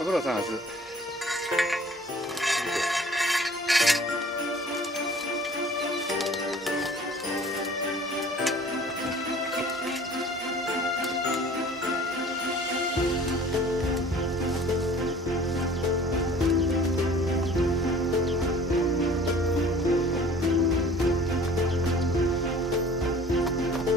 不过了，张老师。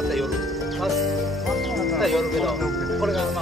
ったら夜。夜の。これが。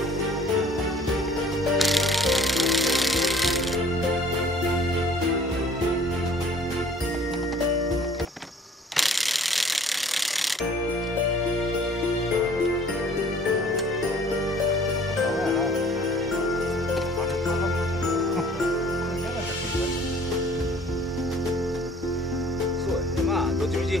ちみち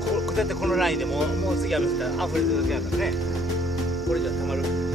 ここうやってこのラインでもうもう次は溢れてるだけやからね。これじゃたまる。